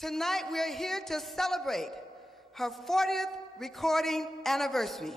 Tonight we are here to celebrate her 40th recording anniversary.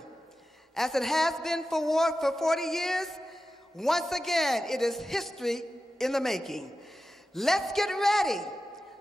As it has been for, war, for 40 years, once again it is history in the making. Let's get ready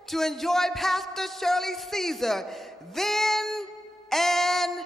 to enjoy Pastor Shirley Caesar then and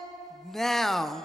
now.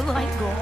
like gone,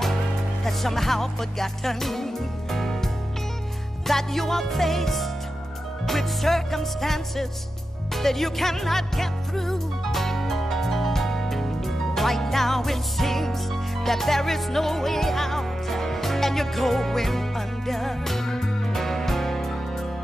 that somehow forgotten that you are faced with circumstances that you cannot get through. Right now it seems that there is no way out and you're going under.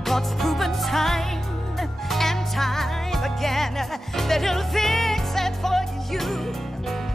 God's proven time and time again that He'll fix it for you.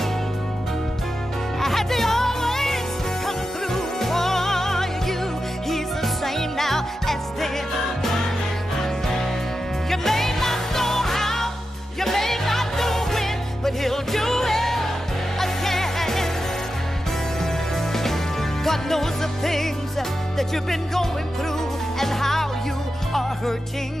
You've been going through and how you are hurting.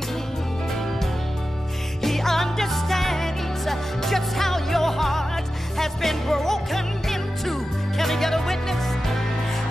He understands just how your heart has been broken into. Can I get a witness?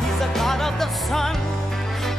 He's the God of the sun,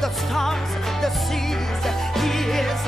the stars, the seas. He is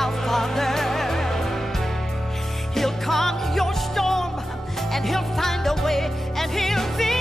our Father. He'll calm your storm and he'll find a way and he'll fix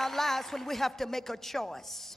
our lives when we have to make a choice.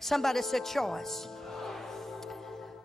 Somebody said choice.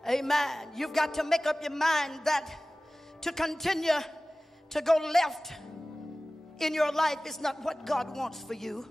Amen. You've got to make up your mind that to continue to go left in your life is not what God wants for you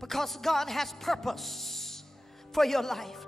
because God has purpose for your life.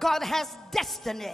God has destiny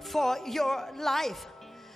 for your life.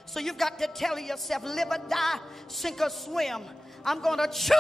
So you've got to tell yourself, live or die, sink or swim. I'm going to choose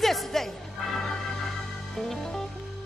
this day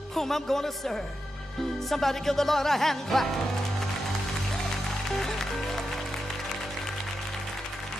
whom I'm going to serve. Somebody give the Lord a hand clap.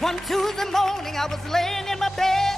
One Tuesday morning, I was laying in my bed.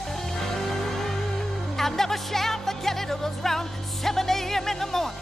I'll never shall forget it. It was around 7 a.m. in the morning.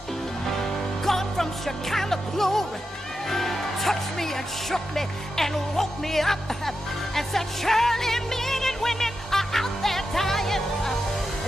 God from Shekinah glory touched me and shook me and woke me up and said, Surely men and women are out there dying.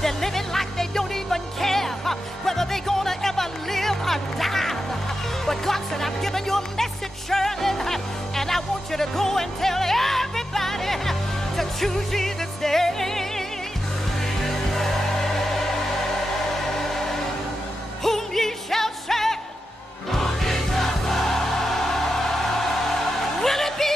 They're living like they don't even care whether they're going to ever live or die. But God said, I'm giving you a message, Shirley, and I want you to go and tell everybody to choose Jesus day.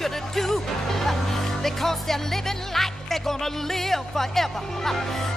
you to do because they're living like they're gonna live forever.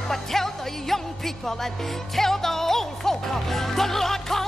But tell the young people and tell the old folk uh, the Lord comes.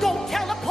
Don't tell a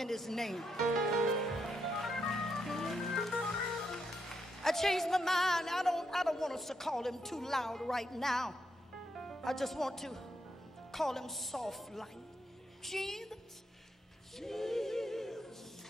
in his name. I changed my mind. I don't, I don't want us to call him too loud right now. I just want to call him soft like Jesus. Jesus.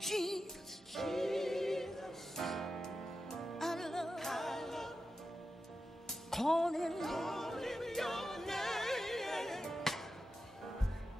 Jesus. Jesus. I love. I love. Call him. Call him your name.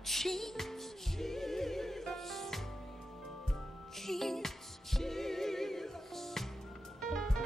Jesus. Jesus, Jesus,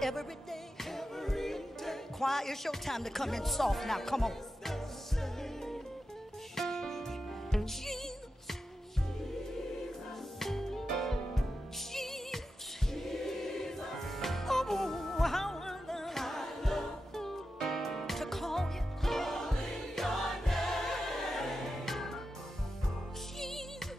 Every day, every day. Choir, it's your time to come in soft now. Come on.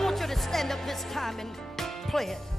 I want you to stand up this time and play it.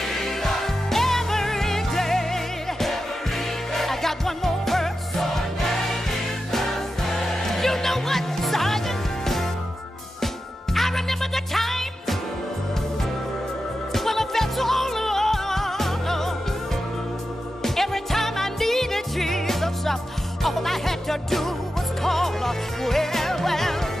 do what's called Well, well.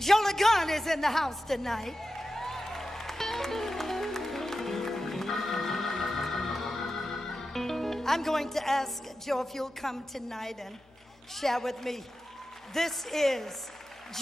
Joe Ligon is in the house tonight. I'm going to ask Joe if you'll come tonight and share with me. This is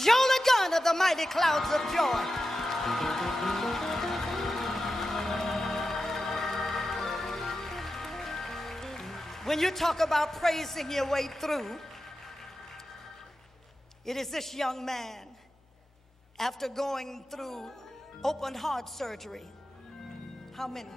Joe Ligon of the Mighty Clouds of Joy. When you talk about praising your way through, it is this young man, after going through open heart surgery, how many?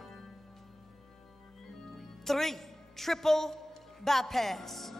Three, triple bypass.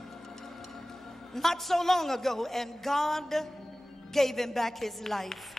Not so long ago, and God gave him back his life.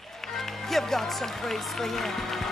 Give God some praise for him.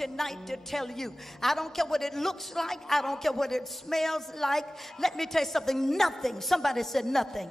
Tonight to tell you, I don't care what it looks like, I don't care what it smells like. Let me tell you something nothing, somebody said nothing.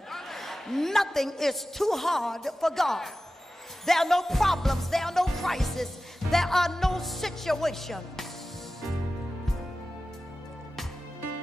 Nothing is too hard for God. There are no problems, there are no crises, there are no situations.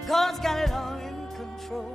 God's got it all in control.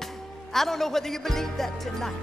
I don't know whether you believe that tonight.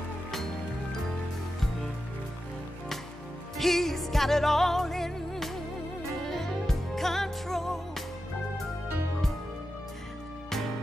He's got it all in control.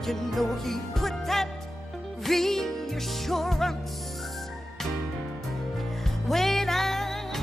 You know, He put that reassurance way down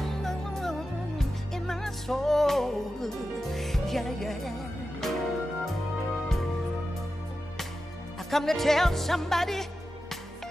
in my soul. Yeah, yeah. I come to tell somebody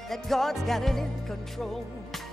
that God's got it in control.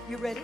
You ready?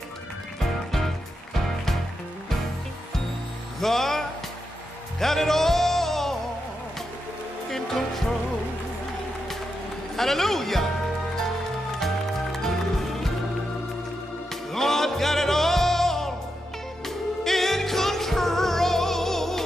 God got it all in control. Hallelujah. God got it all in control.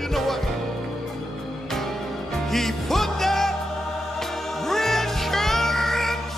You know what? He put that reassurance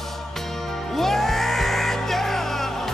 way down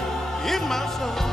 in my soul.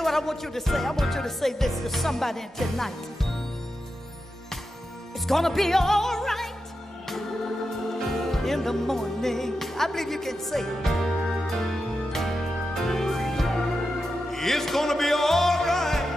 Know what I want you to say? I want you to say this to somebody tonight. It's gonna be all right in the morning. I believe you can say it. It's gonna be all right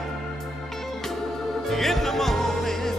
in the morning.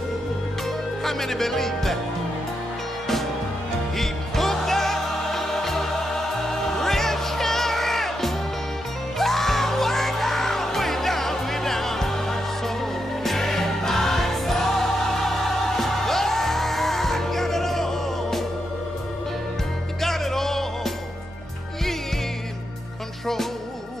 How many believe that?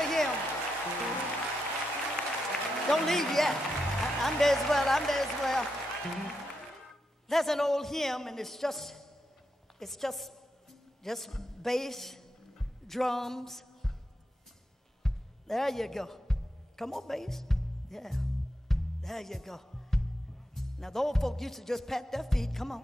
him. Don't leave yet. I'm there as well. I'm there as well. There's an old hymn, and it's just, it's just, just bass, drums. There you go. Come on, bass. Yeah. There you go. Now, the old folk used to just pat their feet. Come on.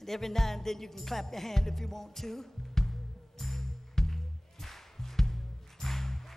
And every now and then you can clap your hand if you want to.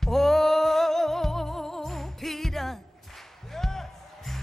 Oh, Peter.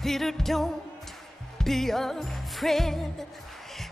Peter, don't be afraid.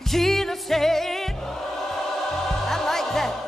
Jesus said, oh. I like that.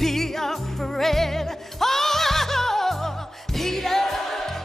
be afraid. Oh, Peter,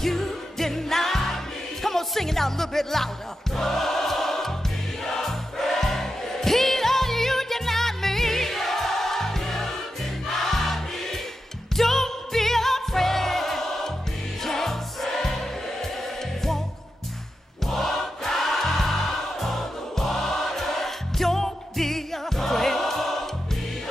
you denied me. Come on, sing it out a little bit louder. Oh.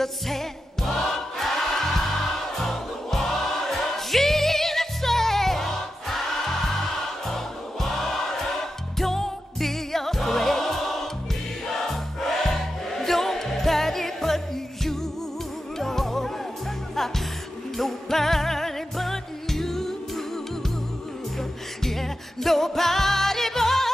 Jesus said,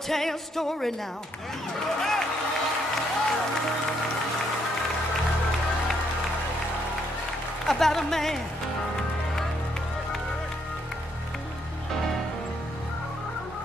tell a story now. About a man.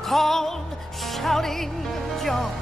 Called Shouting John.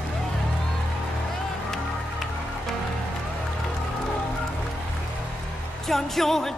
John joined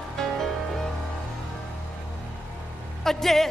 a dead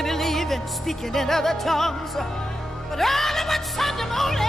They believe in speaking in other tongues. But early one Sunday morning,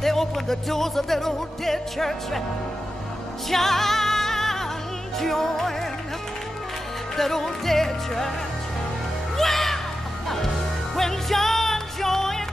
they opened the doors of that old dead church. John joined that old dead church. Well, when John joined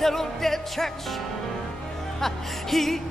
that old dead church, he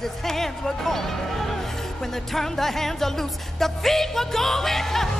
legs, his hands were gone. When they turned the hands are loose, the feet were going.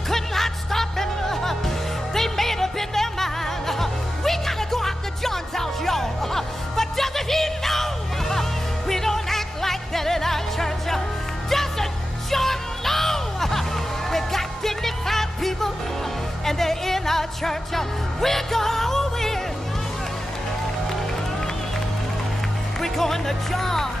We're going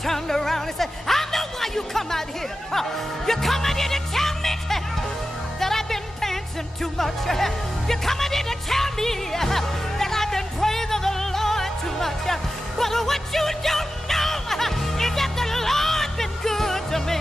turned around and said, I know why you come out here. Huh? You come out here to tell me that I've been dancing too much. You come out here to tell me that I've been praising the Lord too much. But what you don't know is that the Lord's been good to me.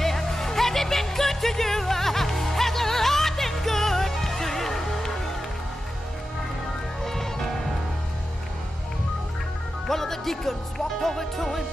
Has he been good to you? Has the Lord been good to you? One of the deacons walked over to him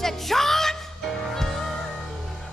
said, John,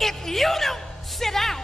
if you don't sit down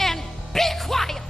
and be quiet,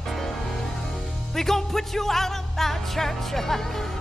we're going to put you out of our church.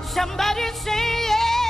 Somebody say yes.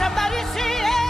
Somebody say yes,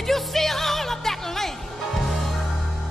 Did you see all of that land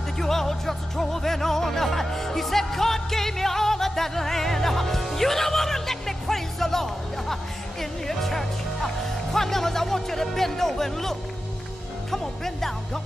that you all just drove in on? He said, God gave me all of that land. You don't want to let me praise the Lord in your church. Choir members, I want you to bend over and look. Come on, bend down. Come.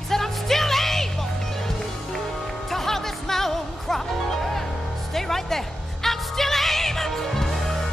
He said, I'm still able to harvest my own crop. Stay right there. I'm still able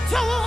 to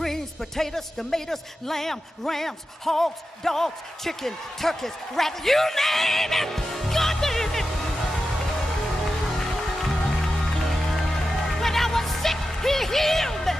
greens, potatoes, tomatoes, lamb, rams, hogs, dogs, chicken, turkeys, rabbits. You name it. God name it. When I was sick, he healed me.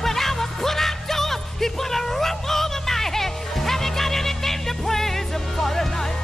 When I was put outdoors, he put a roof over my head. Haven't got anything to praise him for tonight.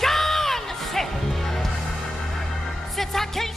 John said, since I can't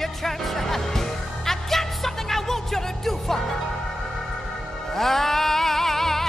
your church, I got something I want you to do for me. I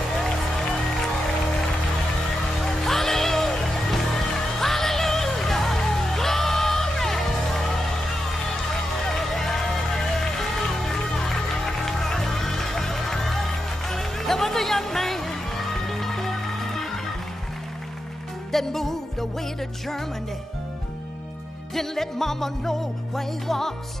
mama know where he was.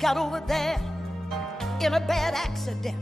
Got over there in a bad accident.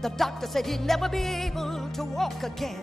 The doctor said he'd never be able to walk again.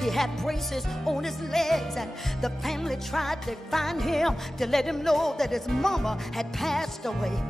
He had braces on his legs, and the family tried to find him to let him know that his mama had passed away,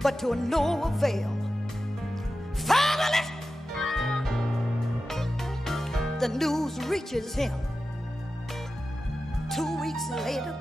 but to no avail. Finally, the news reaches him. Later,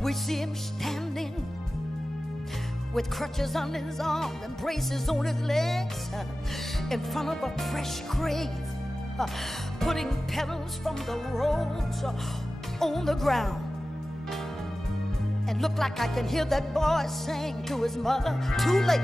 we see him standing with crutches on his arms and braces on his legs uh, in front of a fresh grave, uh, putting petals from the rose uh, on the ground. And look like I can hear that boy saying to his mother, too late.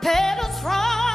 Petals from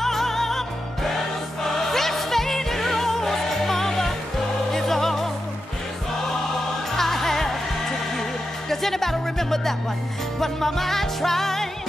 remember that one? But mama, I tried,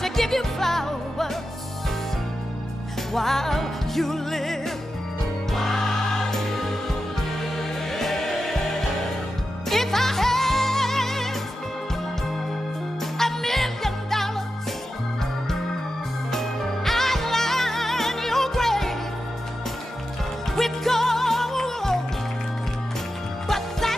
to give you flowers while you live. If I had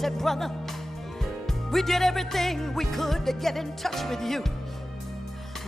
said, Brother, we did everything we could to get in touch with you.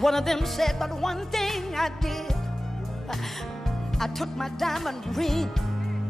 One of them said, But one thing I did, I took my diamond ring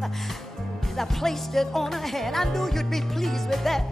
and I placed it on her hand. I knew you'd be pleased with that.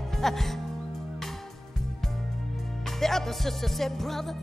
The other sister said, Brother,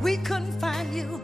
we couldn't find you.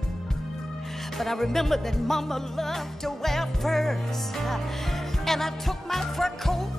But I remember that Mama loved to wear furs. And I took coat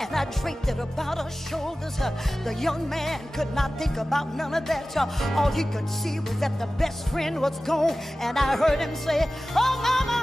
and I draped it about her shoulders. The young man could not think about none of that. All he could see was that the best friend was gone. And I heard him say, Oh, Mama,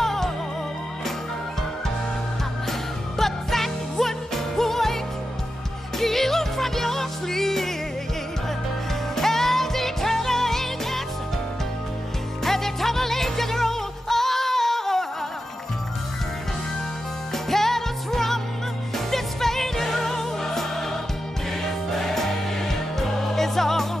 is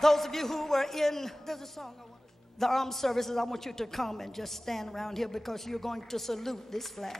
Those of you who were in, there's a song I want. The armed services, I want you to come and just stand around here because you're going to salute this flag.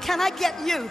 Can I get you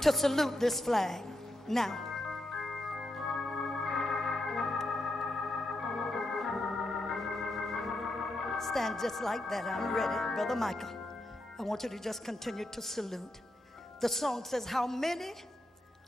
to salute this flag now? Stand just like that. I'm ready. Brother Michael, I want you to just continue to salute. The song says, How many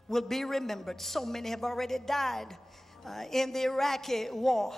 will be remembered? So many have already died uh, in the Iraqi war.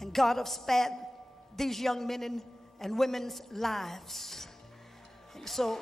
And God has spared these young men and, and women's lives. And so,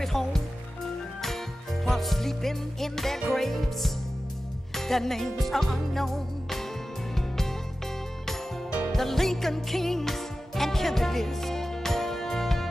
at home while sleeping in their graves. Their names are unknown. The Lincoln Kings and Kennedys,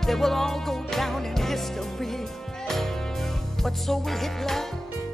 they will all go down in history. But so will Hitler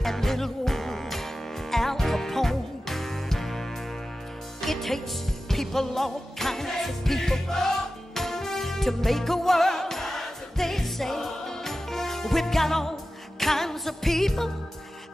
and little old Al Capone. It takes people, all kinds of people, to make a world. We've got all kinds of people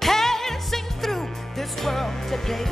passing through this world today.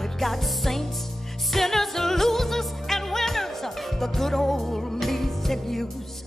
We've got saints, sinners, losers, and winners, the good old me's and you's.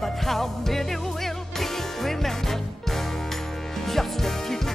But how many will be remembered? Just a few.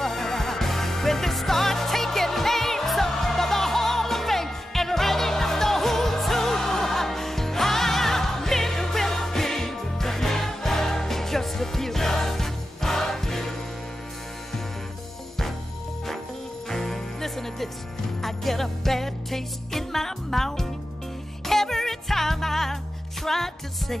Say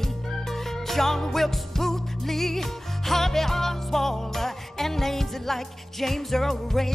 John Wilkes Booth, Lee, Harvey Oswald, and names like James Earl Ray.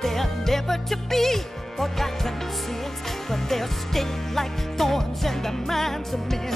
They're never to be forgotten sins, but they'll stick like thorns in the minds of men.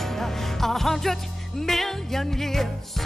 A hundred million years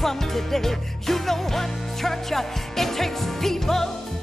from today. You know what, church? It takes people.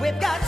We've got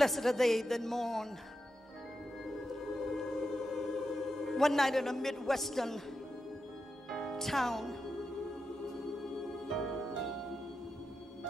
Blessed are they that mourn. One night in a Midwestern town,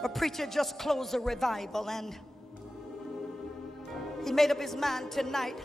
a preacher just closed a revival and he made up his mind tonight.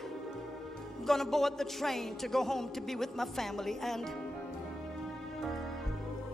I'm going to board the train to go home to be with my family. And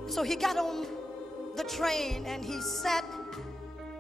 so he got on the train and he sat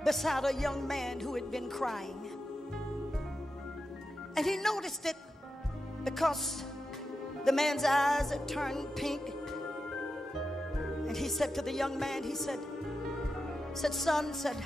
beside a young man who had been crying. And he noticed it because the man's eyes had turned pink. And he said to the young man, he said, said, son, said,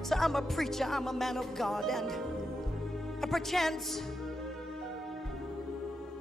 so I'm a preacher, I'm a man of God, and, perchance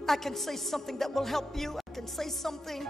I can say something that will help you. I can say something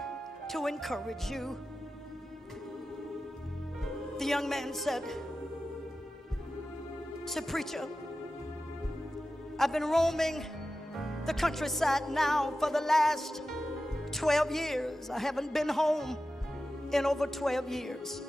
to encourage you. The young man said, said, preacher, I've been roaming the countryside now for the last 12 years. I haven't been home in over 12 years.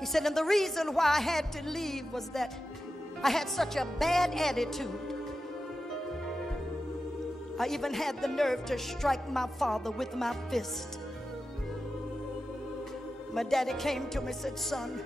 He said, and the reason why I had to leave was that I had such a bad attitude. I even had the nerve to strike my father with my fist. My daddy came to me and said, Son,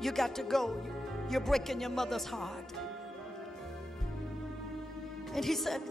you got to go. You're breaking your mother's heart. And he said,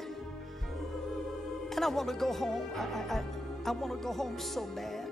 and I want to go home. I, I, I want to go home so bad.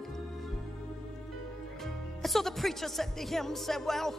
And so the preacher said to him, said, Well,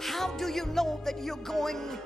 how do you know that you're going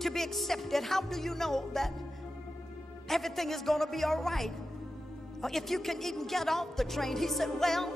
to be accepted? How do you know that everything is going to be all right? Or if you can even get off the train. He said, Well,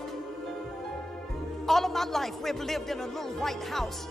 all of my life we've lived in a little white house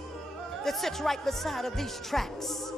that sits right beside of these tracks.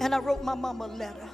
And I wrote my mama a letter.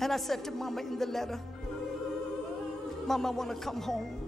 And I said to mama in the letter, Mama, I want to come home.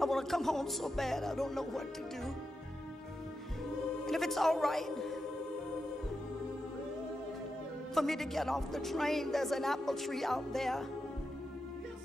I want to come home so bad, I don't know what to do. And if it's all right for me to get off the train, there's an apple tree out there.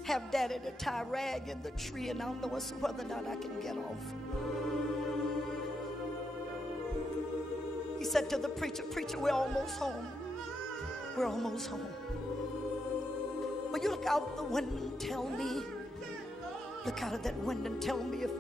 Have daddy to tie rag in the tree, and I'll know as to whether or not I can get off. He said to the preacher, Preacher, we're almost home. We're almost home. Will you look out the window and tell me? Look out of that window and tell me if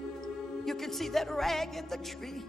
you can see that rag in the tree.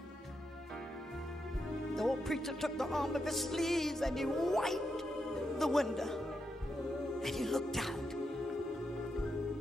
The old preacher took the arm of his sleeves and he wiped the window. And he looked out.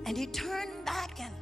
And he turned back and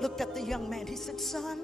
looked at the young man. He said, Son,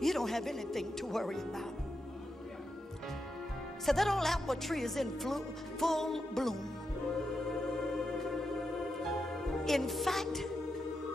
you don't have anything to worry about. So that old apple tree is in flu- full bloom. In fact,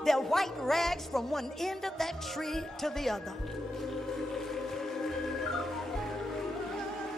there are white rags from one end of that tree to the other.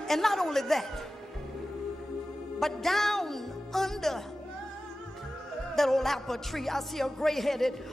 And not only that, but down under that old apple tree, I see a gray headed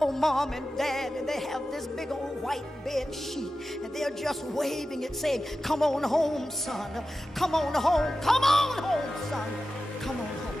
old mom and dad, and they have this big old white bed sheet, and they're just waving it, saying, Come on home, son. Come on home. Come on home, son. Come on home.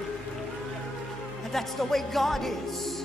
And that's the way God is.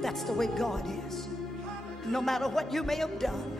That's the way God is. No matter what you may have done,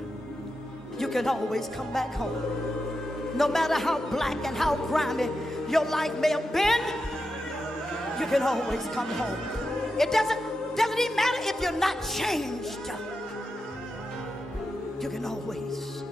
you can always come back home. No matter how black and how grimy your life may have been, you can always come home. It doesn't, doesn't even matter if you're not changed. You can always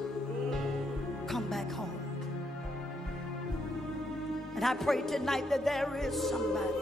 come back home. And I pray tonight that there is somebody.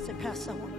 Say, Pastor, I want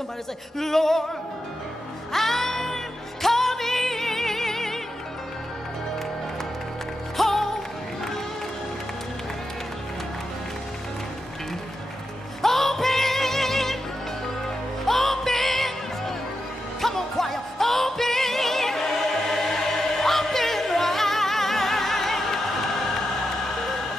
somebody say, Lord,